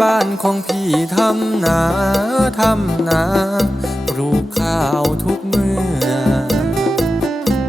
บ้านของพี่ทำนาทำนาปลูกข้าวทุกเมื่อ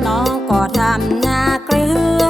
น้องก็ทำนาเกลือ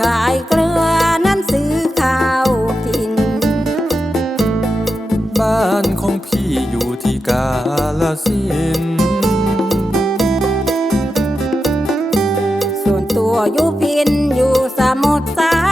ขายเกลือนั้นซื้อข้าวกิน บ้านของพี่อยู่ที่กาลสินส่วนตัวอยู่พินอยู่สมุทรสา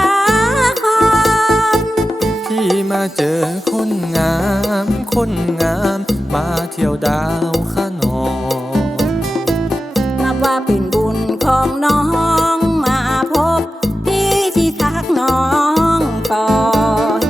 เจอคนงาม คนงาม มาเที่ยวดาวข้านองนับว่าเป็นบุญของน้องมาพบพี่ที่ทักน้องก่อน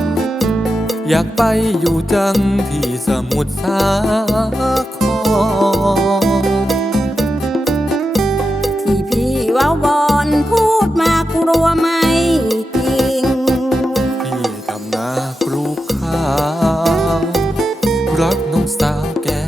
อยากไปอยู่จังที่สมุทรสาค รักน้องสาวแก้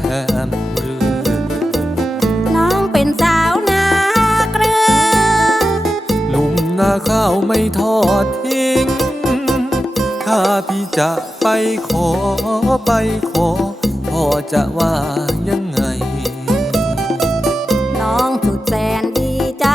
มเรือ น้องเป็นสาวนาเกลือ หนุ่มนาข้าวไม่ทอดทิ้ง ถ้าพี่จะไปขอไปขอ พ่อจะว่ายังไง น้องสุดแสนดีใจ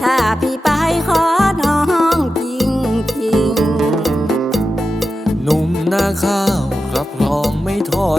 ถ้าพี่ไปขอน้องจริงจริงหนุ่มนาข้าว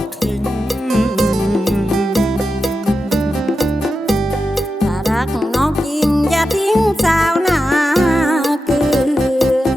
ดทิ้ง ถ้ารักน้องจริงอย่าทิ้งสาวนาเกลือ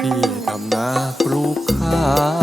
พี่ทำนาปลูกข้าว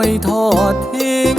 ไม่ทอดทิ้ง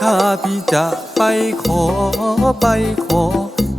ถ้าพี่จะไปขอไปขอ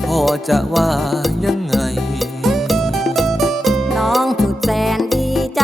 พ่อจะว่ายังไง น้องสุดแสนดีใจ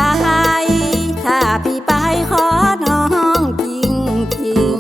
ถ้าพี่ไปขอน้องจริงจริง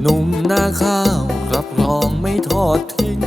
หนุ่มนาข้าวรับรองไม่ทอดทิ้ง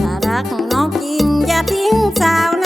ถ้ารักน้องจริงอย่าทิ้งสาวนา